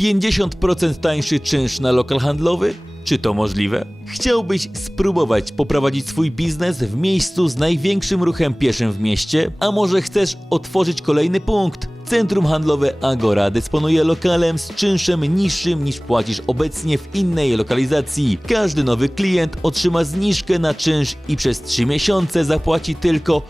50% tańszy czynsz na lokal handlowy? Czy to możliwe? Chciałbyś spróbować poprowadzić swój biznes w miejscu z największym ruchem pieszym w mieście? A może chcesz otworzyć kolejny punkt? Centrum handlowe Agora dysponuje lokalem z czynszem niższym niż płacisz obecnie w innej lokalizacji. Każdy nowy klient otrzyma zniżkę na czynsz i przez 3 miesiące zapłaci tylko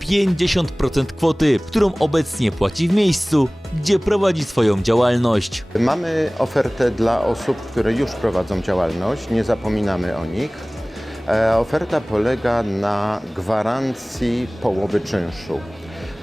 50% kwoty, którą obecnie płaci w miejscu, gdzie prowadzi swoją działalność. Mamy ofertę dla osób, które już prowadzą działalność, nie zapominamy o nich. E, oferta polega na gwarancji połowy czynszu.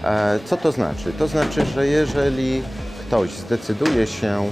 E, co to znaczy? To znaczy, że jeżeli ktoś zdecyduje się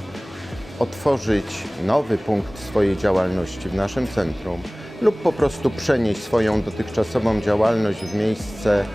otworzyć nowy punkt swojej działalności w naszym centrum lub po prostu przenieść swoją dotychczasową działalność w miejsce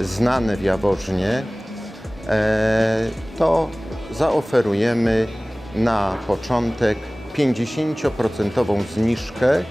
znane w Jaworznie, e, to zaoferujemy na początek 50% zniżkę e,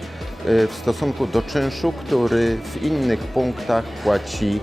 w stosunku do czynszu, który w innych punktach płaci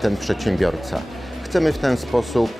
ten przedsiębiorca. Chcemy w ten sposób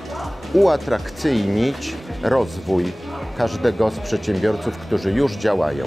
uatrakcyjnić rozwój każdego z przedsiębiorców, którzy już działają.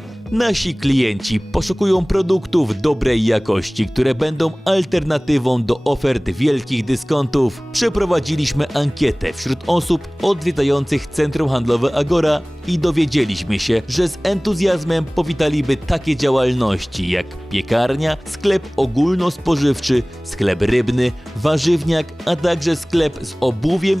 Nasi klienci poszukują produktów dobrej jakości, które będą alternatywą do ofert wielkich dyskontów. Przeprowadziliśmy ankietę wśród osób odwiedzających centrum handlowe Agora i dowiedzieliśmy się, że z entuzjazmem powitaliby takie działalności jak piekarnia, sklep ogólnospożywczy, sklep rybny, warzywniak, a także sklep z obuwiem,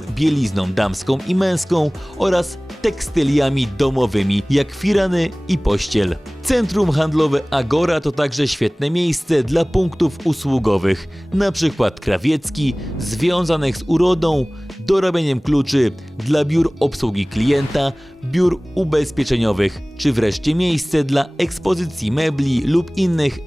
bielizną damską i męską oraz tekstyliami domowymi jak firany i pościel. Centrum handlowe Agora to także świetne miejsce dla punktów usługowych, przykład krawiecki, związanych z urodą, dorabianiem kluczy, dla biur obsługi klienta, biur ubezpieczeniowych, czy wreszcie miejsce dla ekspozycji mebli lub innych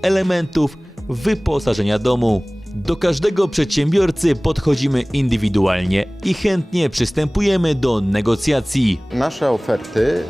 elementów wyposażenia domu. Do każdego przedsiębiorcy podchodzimy indywidualnie i chętnie przystępujemy do negocjacji. Nasze oferty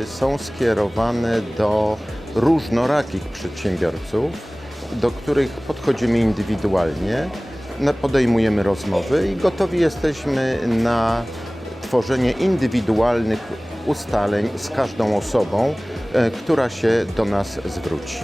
y, są skierowane do różnorakich przedsiębiorców, do których podchodzimy indywidualnie, podejmujemy rozmowy i gotowi jesteśmy na tworzenie indywidualnych ustaleń z każdą osobą, y, która się do nas zwróci.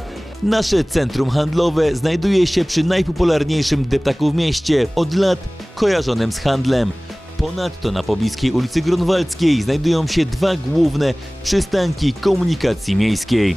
Nasze centrum handlowe znajduje się przy najpopularniejszym deptaku w mieście, od lat kojarzonym z handlem. Ponadto na pobliskiej ulicy Grunwaldzkiej znajdują się dwa główne przystanki komunikacji miejskiej.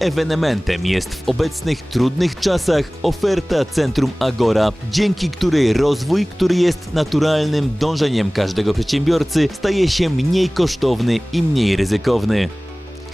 Ewenementem jest w obecnych trudnych czasach oferta Centrum Agora, dzięki której rozwój, który jest naturalnym dążeniem każdego przedsiębiorcy, staje się mniej kosztowny i mniej ryzykowny.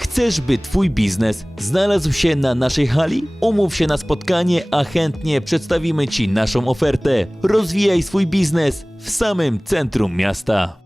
Chcesz, by Twój biznes znalazł się na naszej hali? Umów się na spotkanie, a chętnie przedstawimy Ci naszą ofertę. Rozwijaj swój biznes w samym centrum miasta.